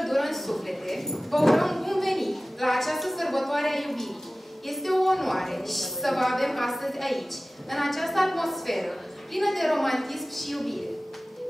căldură în suflete, vă urăm bun venit la această sărbătoare a iubirii. Este o onoare să vă avem astăzi aici, în această atmosferă plină de romantism și iubire.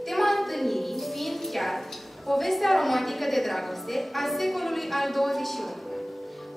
Tema întâlnirii fiind chiar povestea romantică de dragoste a secolului al XXI.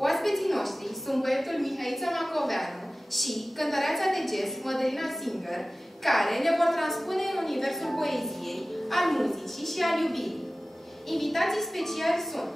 Oaspeții noștri sunt poetul Mihaița Macoveanu și cântăreața de jazz Mădălina Singer, care ne vor transpune în universul poeziei, al muzicii și al iubirii. Invitații speciali sunt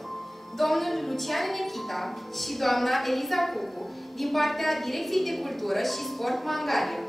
domnul Lucian Nechita și doamna Eliza Cucu, din partea Direcției de Cultură și Sport Mangalia,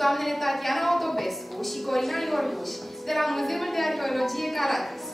doamnele Tatiana Autobescu și Corina Iorbuș, de la Muzeul de Arheologie Caratis,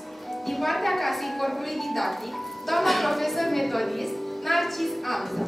din partea Casei Corpului Didactic, doamna profesor metodist Narcis Amza.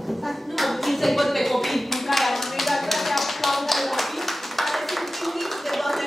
Nu mă puțin să-i văd pe copii în care am dat de aplauze la copii care sunt primiți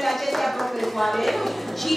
de doamnele acestea profesoare și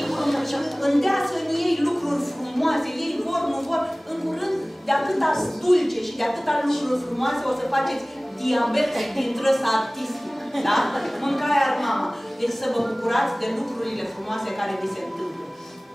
îndeasă în ei lucruri frumoase. Ei vor, nu vor. În curând, de atâta dulce și de atâta lucruri frumoase, o să faceți diabet din trăsa artistic. Da? Mâncarea ar mama. Deci să vă bucurați de lucrurile frumoase care vi se întâmplă.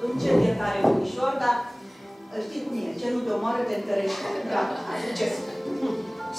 Îmi cer iertare ușor, dar știți cum e, ce nu te omoară te întărește. Da, succes!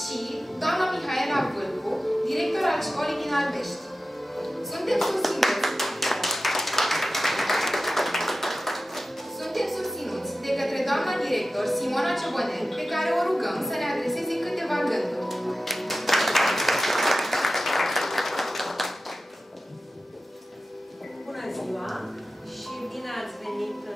Și doamna Mihaela Vâlcu, director al școlii din Albești. Suntem susținuți. Suntem susținuți de către doamna director Simona Ciobănel, pe care o rugăm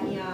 în compania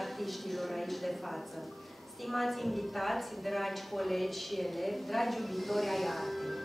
artiștilor aici de față. Stimați invitați, dragi colegi și elevi, dragi iubitori ai artei,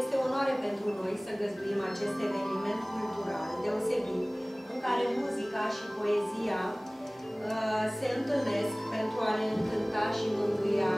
este onoare pentru noi să găzduim acest eveniment cultural deosebit, în care muzica și poezia uh, se întâlnesc pentru a ne încânta și mângâia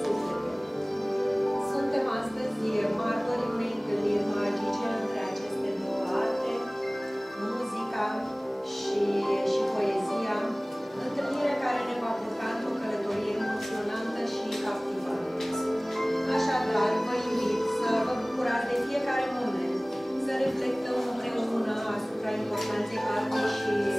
sufletul. Suntem astăzi martorii unei întâlniri magice între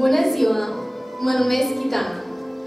Bună ziua! Mă numesc Chitana.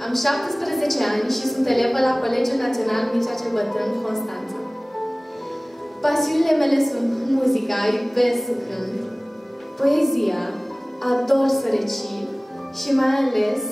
Am 17 ani și sunt elevă la Colegiul Național Mircea cel Bătrân, Constanța. Pasiunile mele sunt muzica, iubesc să cânt, poezia, ador să recit și mai ales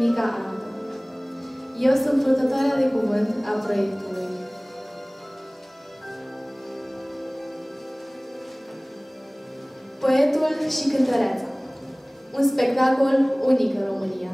mica artă. Eu sunt purtătoarea de cuvânt a proiectului. Poetul și cântăreața. Un spectacol unic în România.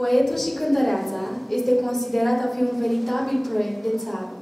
Poetul și cântăreața este considerat a fi un veritabil proiect de țară.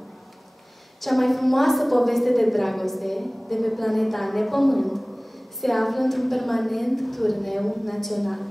Cea mai frumoasă poveste de dragoste de pe planeta Nepământ se află într-un permanent turneu național.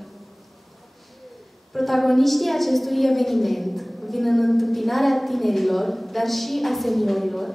Protagoniștii acestui eveniment vin în întâmpinarea tinerilor, dar și a seniorilor,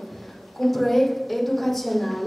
cu un proiect educațional,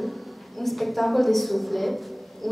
un spectacol de suflet,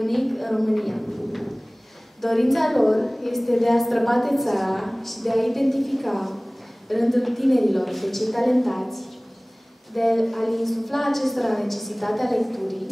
unic în România. Dorința lor este de a străbate țara și de a identifica rândul tinerilor pe cei talentați, de a-le insufla acestora necesitatea lecturii,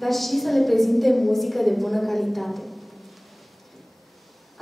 dar și să le prezinte muzică de bună calitate.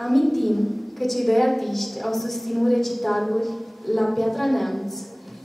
Amintim că cei doi artiști au susținut recitaluri la Piatra Neamț,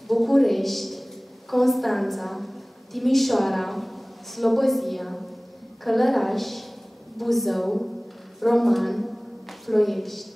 București, Constanța, Timișoara, Slobozia, Călăraș, Buzău, Roman, Ploiești.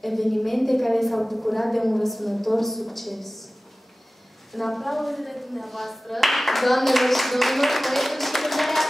evenimente care s-au bucurat de un răsunător succes. În aplauzele dumneavoastră, doamnelor și domnilor, poetul și cântarea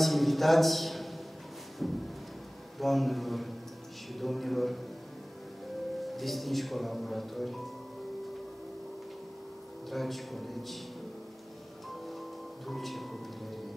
Stimați invitați, doamnelor și domnilor, distinși colaboratori, dragi colegi, dulce copilărie.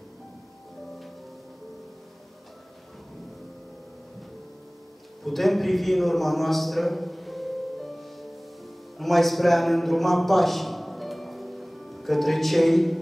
Putem privi în urma noastră numai spre a ne îndruma pașii către cei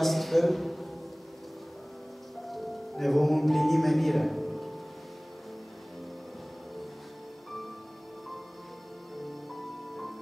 astfel ne vom împlini menirea.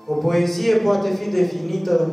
O poezie poate fi definită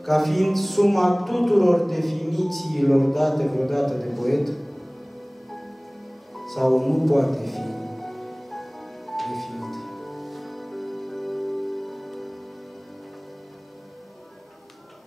ca fiind suma tuturor definițiilor date vreodată de poet sau nu poate fi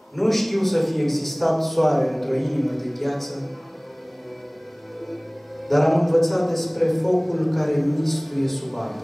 Nu știu să fie existat soare într-o inimă de gheață, dar am învățat despre focul care mistuie sub apă.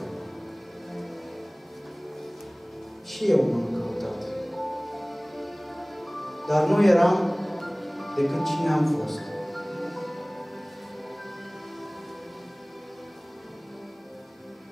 Și eu m-am căutat. Dar nu eram decât cine am fost.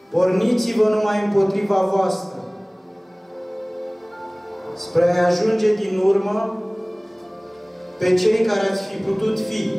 Porniți-vă numai împotriva voastră spre a ajunge din urmă pe cei care ați fi putut fi.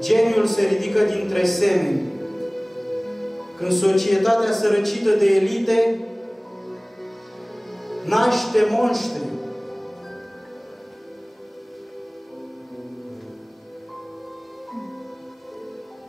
Geniul se ridică dintre semeni. Când societatea sărăcită de elite naște monștri.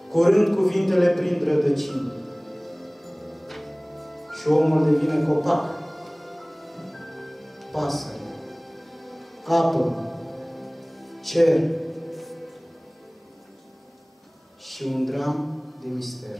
Curând cuvintele prind rădăcini și omul devine copac, pasăre, apă, cer și un dram de mister.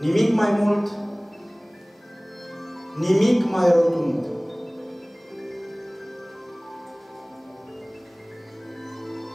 Nimic mai mult, nimic mai rotund.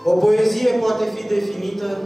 O poezie poate fi definită,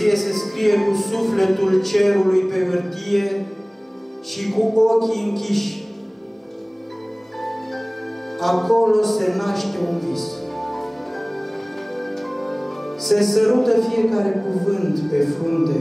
poezie se scrie cu sufletul cerului pe hârtie și cu ochii închiși. Acolo se naște un vis. Se sărută fiecare cuvânt pe frunte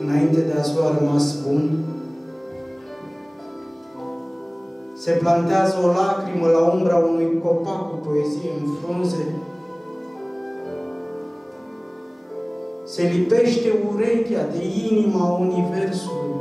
înainte de a s a rămas bun, se plantează o lacrimă la umbra unui copac cu poezie în frunze, se lipește urechea de inima Universului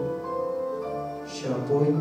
și apoi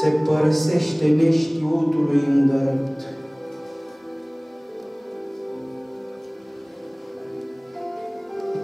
se părăsește neștiutului îndărăpt.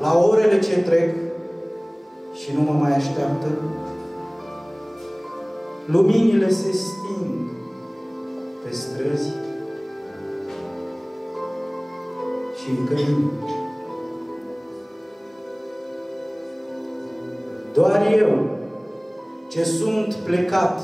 la orele ce trec și nu mă mai așteaptă, luminile se sting pe străzi și în călini. Doar eu, ce sunt plecat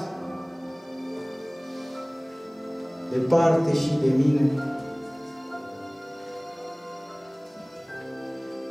departe și de mine,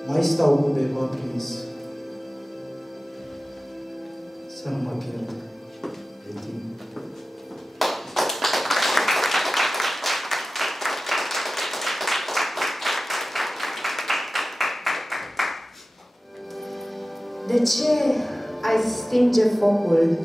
mai stau cu becul aprins. Să nu mă pierd de tine. Ce ai stinge focul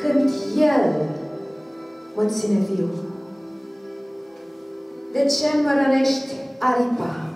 când El mă ține viu? De ce mă rănești aripa?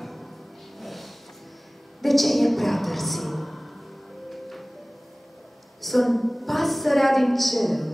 De ce e prea târziu? Sunt pasărea din ceruri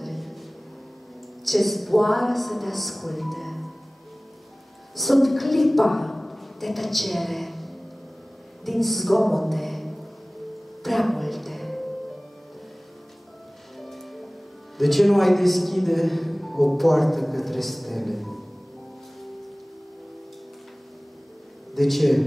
ce zboară să te asculte. Sunt clipa de tăcere din zgomote De ce nu ai deschide o poartă către stele? De ce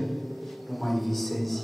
nu mai visezi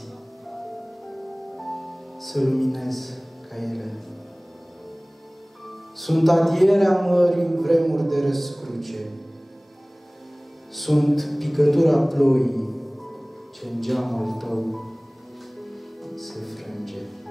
să luminezi ca ele? Sunt adierea mării în vremuri de răscruce. Sunt picătura ploii ce în geamul tău se frânge.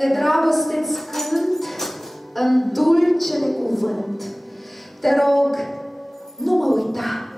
De dragoste îți cânt în dulcele cuvânt. Te rog, nu mă uita.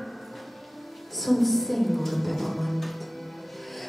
Sunt singur pe pământ.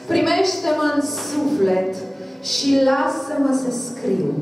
Primește-mă în suflet și lasă-mă să scriu.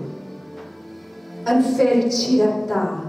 În fericirea ta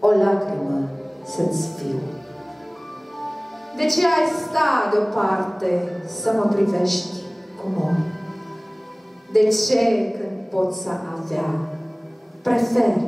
o lacrimă să-ți fiu. De ce ai sta deoparte să mă privești cu mori? De ce când pot să avea, prefer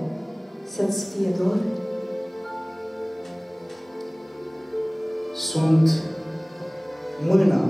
să-ți fie dor? Sunt mâna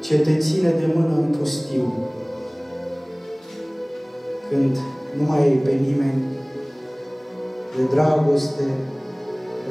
ce te ține de mână în pustiu. Când nu mai ai pe nimeni, de dragoste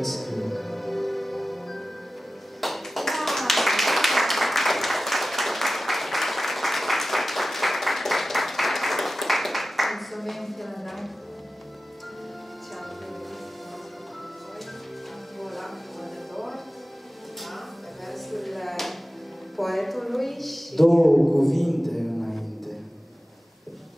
îți scriu.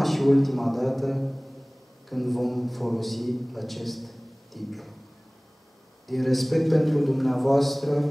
Prima și ultima dată când vom folosi acest titlu. Din respect pentru dumneavoastră,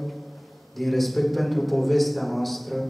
din respect pentru povestea noastră,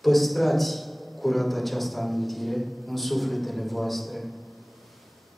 păstrați curat această amintire în sufletele voastre.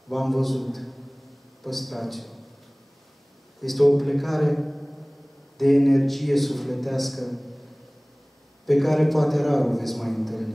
V-am văzut, păstrați-o. Este o plecare de energie sufletească pe care poate rar o veți mai întâlni.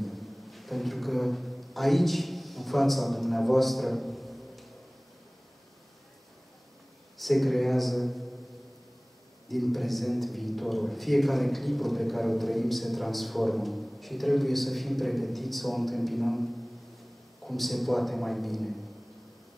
Pentru că aici, în fața dumneavoastră, se creează din prezent viitorul. Fiecare clipă pe care o trăim se transformă și trebuie să fim pregătiți să o întâmpinăm cum se poate mai bine.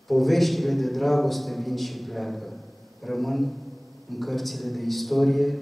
Poveștile de dragoste vin și pleacă. Rămân în cărțile de istorie,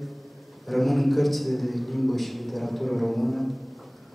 rămân în cărțile de limbă și literatură română.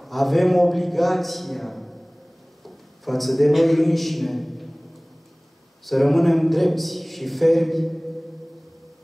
Avem obligația față de noi înșine să rămânem drepți și fermi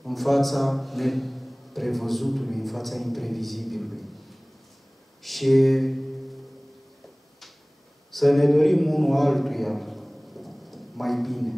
în fața neprevăzutului, în fața imprevizibilului. Și să ne dorim unul altuia mai bine.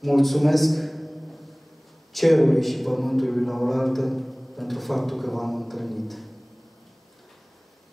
Mulțumesc cerului și pământului la oaltă pentru faptul că v-am întâlnit.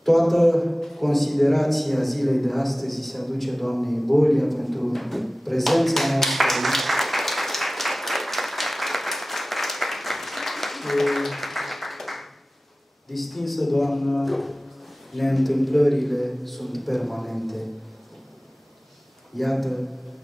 Toată considerația zilei de astăzi se aduce Doamnei Bolia pentru prezența noastră aici. Și, distinsă Doamnă, neîntâmplările sunt permanente. Iată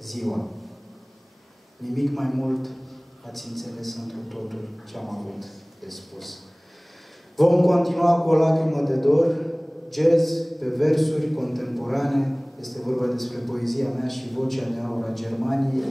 ziua. Nimic mai mult ați înțeles într totul ce am avut de spus. Vom continua cu o lacrimă de dor, jazz pe versuri contemporane. Este vorba despre poezia mea și vocea de aur a Germaniei,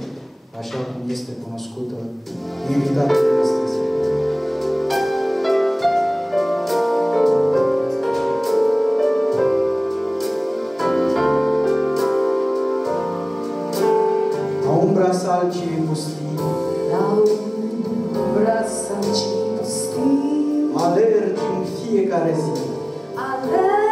așa cum este cunoscută invitatul de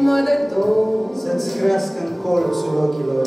lacrimă de dor să-ți crească în colțul ochilor.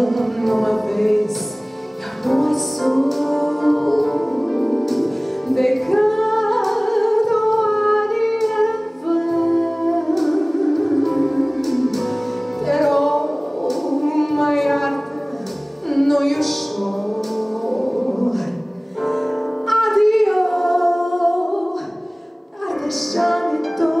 Dar deja mi-e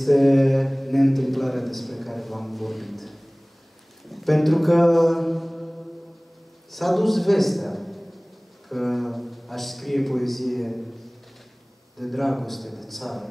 Este neîntâmplarea despre care v-am vorbit. Pentru că s-a dus vestea că aș scrie poezie de dragoste, de țară.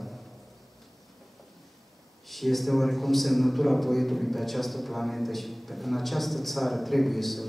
Și este oarecum semnătura poetului pe această planetă și pe, în această țară trebuie să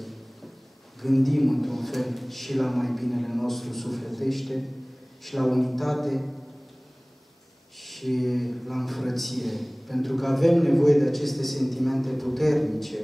gândim într-un fel și la mai binele nostru sufletește și la unitate și la înfrățire. Pentru că avem nevoie de aceste sentimente puternice.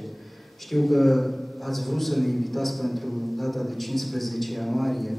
Știu că ați vrut să ne invitați pentru data de 15 ianuarie,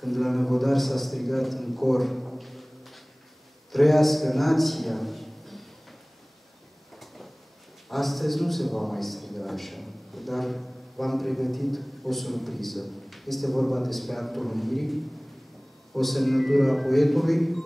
când la Năvodar s-a strigat în cor Trăiască nația! Astăzi nu se va mai striga așa, dar v-am pregătit o surpriză. Este vorba despre actul unirii, o semnătură a poetului,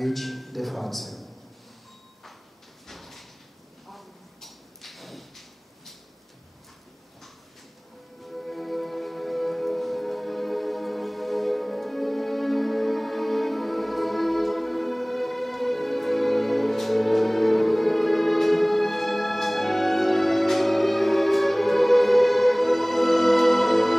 aici de față.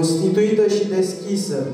Constituită și deschisă,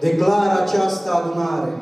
declar această adunare,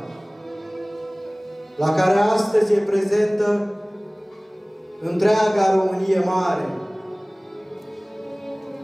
la care astăzi e prezentă întreaga Românie mare.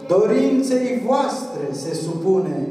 Dorinței voastre se supune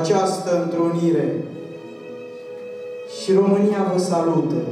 această întrunire și România vă salută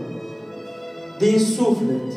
din suflet,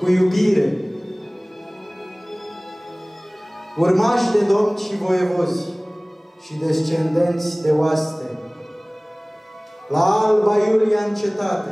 cu iubire, urmași de domn și voievozi și descendenți de oaste, la alba Iulia în cetate,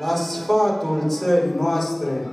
la sfatul țării noastre,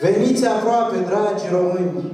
veniți aproape, dragi români,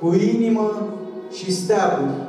cu inimă și steaguri,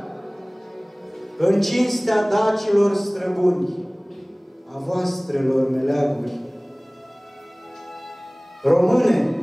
în cinstea dacilor străbuni, a voastrelor meleaguri. Române,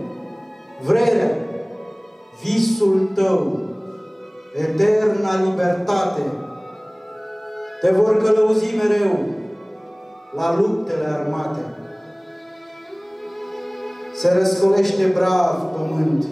vrerea, visul tău, eterna libertate, te vor călăuzi mereu la luptele armate. Se răscolește brav pământ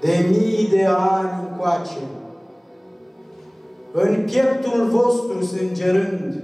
de mii de ani încoace. În pieptul vostru sângerând,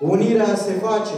unirea se face.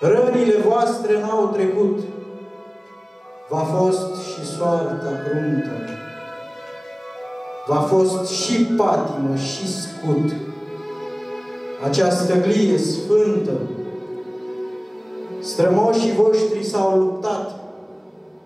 Rănile voastre n-au trecut, v-a fost și soarta cruntă, v-a fost și patimă și scut. Această glie sfântă, strămoșii voștri s-au luptat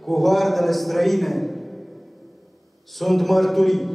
cu hoardele străine, sunt mărturii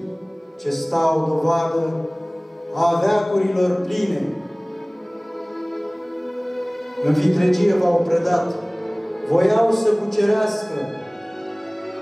ce stau dovadă a veacurilor pline. În vitregie v-au predat voiau să cucerească,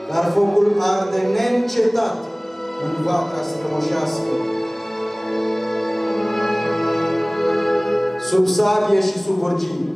dar focul arde neîncetat în vatra strămoșească. Sub sabie și sub urgii,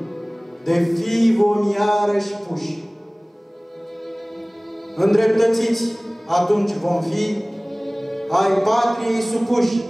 de fii vom iarăși puși. Îndreptățiți atunci vom fi ai patriei supuși,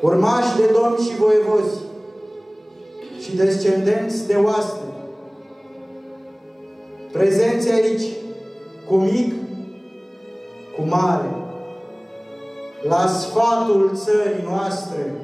urmași de domni și voievozi, și descendenți de oaste, prezenți aici, cu mic, cu mare, la sfatul țării noastre,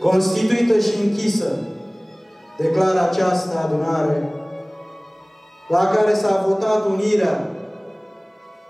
constituită și închisă, declară această adunare, la care s-a votat unirea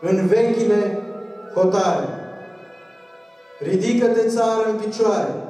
în vechile hotare. Ridică-te țară în picioare,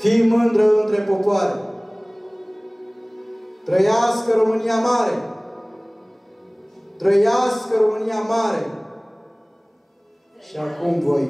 Fii mândră între popoare. Trăiască România mare! Trăiască România mare! Și acum voi.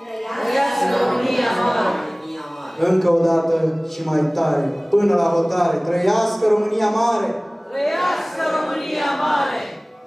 Trăiască România mare! Încă o dată și mai tare, până la hotare. Trăiască România mare! Trăiască România mare!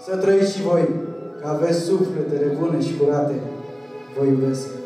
Să trăiți și voi, că aveți sufletele bune și curate. Vă iubesc!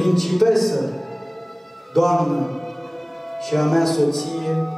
Principesă, Doamnă și a mea soție,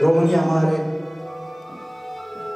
România Mare,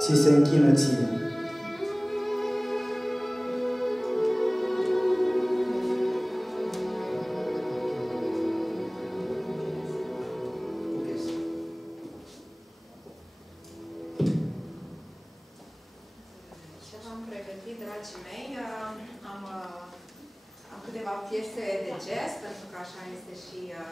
ți se închină ție.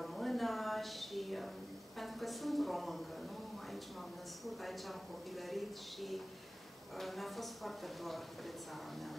Română și um, pentru că sunt româncă, nu? Aici m-am născut, aici am copilărit și uh, mi-a fost foarte dor de țara mea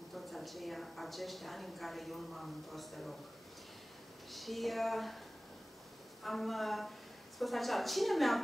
în toți aceia, acești ani în care eu nu m-am întors deloc. Și uh, am uh, spus așa, cine mi-a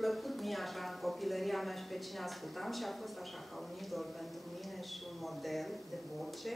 plăcut mie așa în copilăria mea și pe cine ascultam și a fost așa ca un idol pentru mine și un model de voce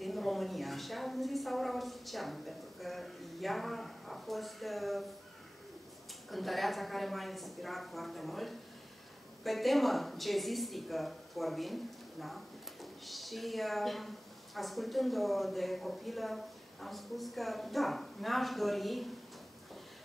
din România. Și am zis Aura Orsicean, pentru că ea a fost uh, cântăreața care m-a inspirat foarte mult, pe temă jazzistică vorbind, da? Și uh, ascultând-o de copilă, am spus că, da, mi-aș dori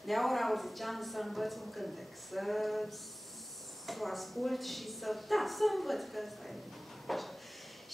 de aur auziceam să învăț un cântec, să, să o ascult și să, da, să învăț, că ăsta e. Așa.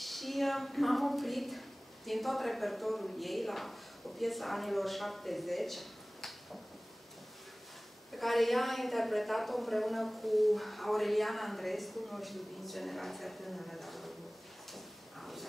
Și uh, m-am oprit din tot repertoriul ei la o piesă anilor 70, pe care ea a interpretat-o împreună cu Aureliana Andreescu, nu știu din generația tânără, dacă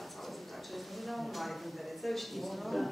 ați auzit acest nume, un mare cântăreț, îl știți, nu? Da.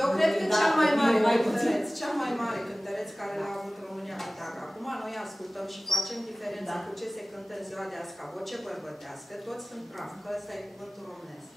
Eu cred că cel mai mare mai cântăreț, cel mai mare cântăreț care l-a avut România, dacă acum noi ascultăm și facem diferența da. cu ce se cântă în ziua de azi ca voce bărbătească, toți sunt praf, că ăsta e cuvântul românesc.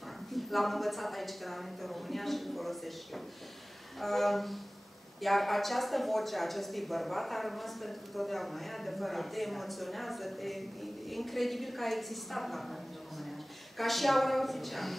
L-am învățat aici când am venit în România și îl folosesc și eu. Uh, iar această voce a acestui bărbat a rămas pentru totdeauna. E adevărat, te emoționează, te... e incredibil că a existat la noi în România. Ca și Aura Oficial.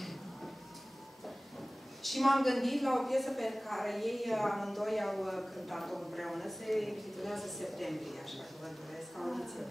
Și m-am gândit la o piesă pe care ei amândoi au uh, cântat-o împreună. Se intitulează Septembrie, așa că vă doresc audiție.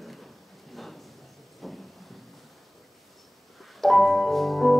Că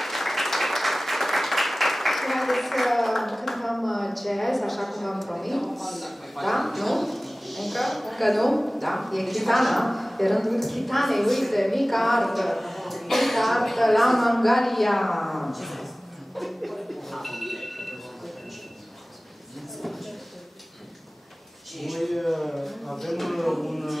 avem uh, un uh,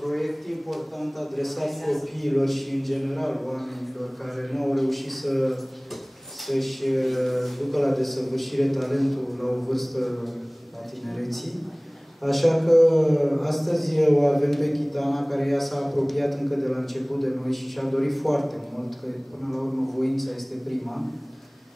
proiect important adresat copiilor și, în general, oamenilor care nu au reușit să să-și ducă la desăvârșire talentul la o vârstă a tinereții. Așa că astăzi o avem pe Chitana, care ea s-a apropiat încă de la început de noi și și-a dorit foarte mult, că până la urmă voința este prima,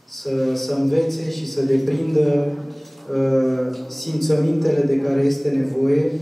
să, să învețe și să deprindă uh, simțămintele de care este nevoie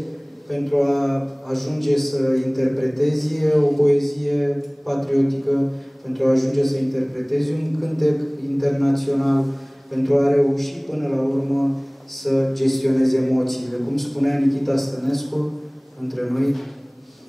pentru a ajunge să interpreteze o poezie patriotică, pentru a ajunge să interpreteze un cântec internațional, pentru a reuși până la urmă să gestioneze emoțiile. Cum spunea Nikita Stănescu, între noi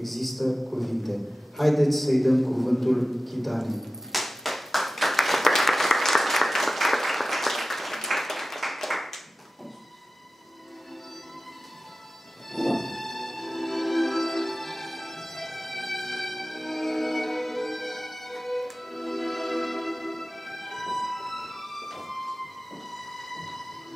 există cuvinte. Haideți să-i dăm cuvântul Chitanii.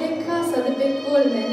De casa de pe culme,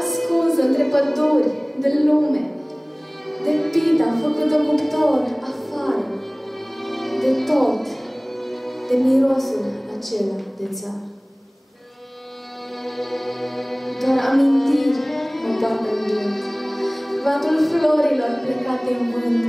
ascunsă între păduri de lume, de pita făcută cuptor afară, de tot de mirosul acela de țară. Doar amintiri mă poartă în gând, vatul florilor plecate în vânt.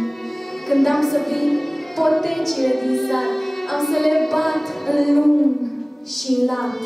Când am să vin potecile din sat, am să le bat în lung și în lat.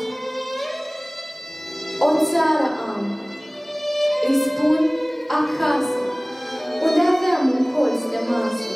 O țară am, îi spun acasă, unde aveam un colț de masă.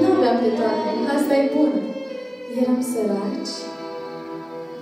Nu aveam de toate, asta e bună. Eram săraci,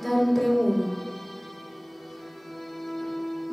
dar împreună.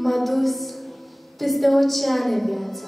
M-a dus peste oceane viața,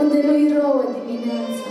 unde nu-i rouă dimineața,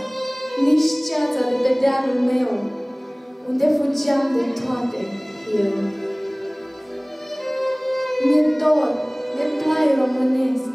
nici ceața de pe dealul meu, unde fugeam de toate eu. Mi-e dor de plai românesc,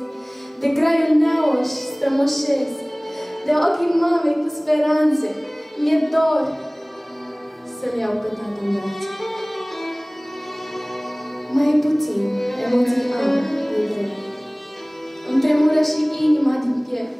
de graiul neoș strămoșesc, de ochii mamei cu speranțe, mi-e dor să-l iau pe tată în brațe. Mai puțin emoții am, îi drept. Îmi tremură și inima din piept.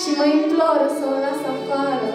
Și mă imploră să o las afară,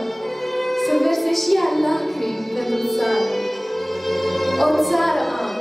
să verse și ea lacrimi pentru țară. O țară am,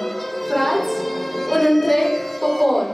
frați, un întreg popor.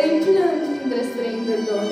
Îi plâng printre străini de dor.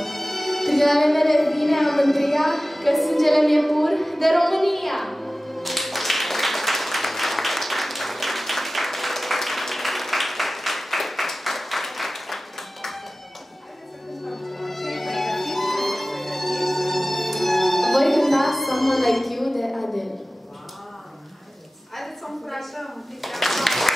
Prin ale mele vine a mândria că sângele mi-e pur de România.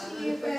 Thank you.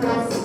casa.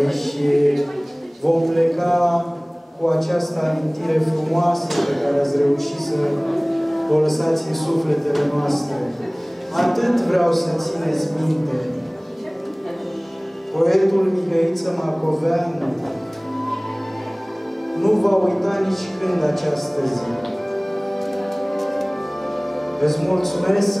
Îți mulțumesc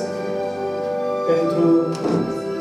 pentru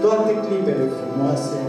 toate clipele frumoase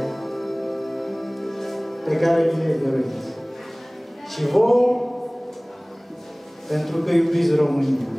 pe care mi le-ai dăruit. Și vouă, pentru că iubiți România.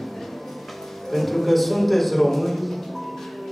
Pentru că sunteți români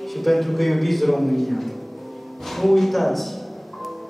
și pentru că iubiți România. Nu uitați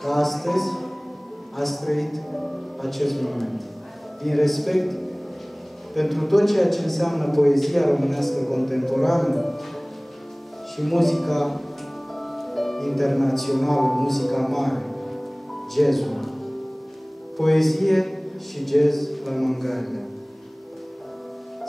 că astăzi ați trăit acest moment. Din respect pentru tot ceea ce înseamnă poezia românească contemporană și muzica internațională, muzica mare, jazzul. Poezie și jazz la Mangalia.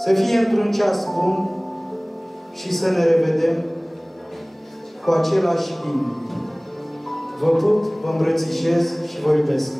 Să fie într-un ceas bun și să ne revedem cu același bine. Vă pup, vă îmbrățișez și vă iubesc.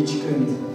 Nici când.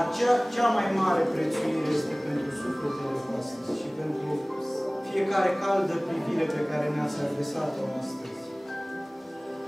Dar cea, cea mai mare prețuire este pentru sufletele voastre și pentru fiecare caldă privire pe care ne-ați adresat-o astăzi.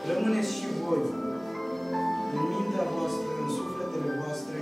Rămâneți și voi în mintea voastră, în sufletele voastre,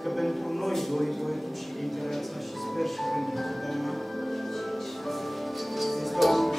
că pentru noi doi, poetul și literața și sper și pentru Totana, este o